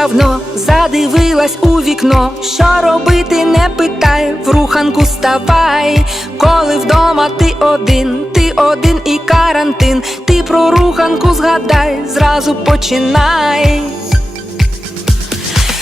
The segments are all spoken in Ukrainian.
давно задивилась у вікно. Що робити, не питай, в руханку ставай. Коли вдома ти один, ти один і карантин. Ти про руханку згадай, зразу починай.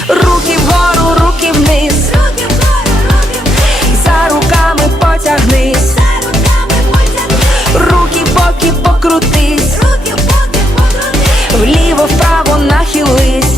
Руки вгору, руки вниз, Руки вгору, руки вниз, за руками потягнись, за руками потягни, руки в боки покрутись, руки боки покрути, вліво вправо нахились,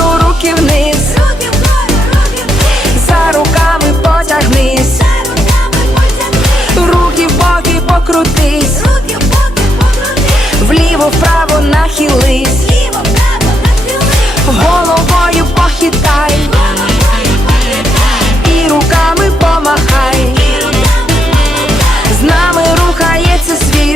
Вправо нахились, ліво вправо нахились, головою похитай,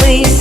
please.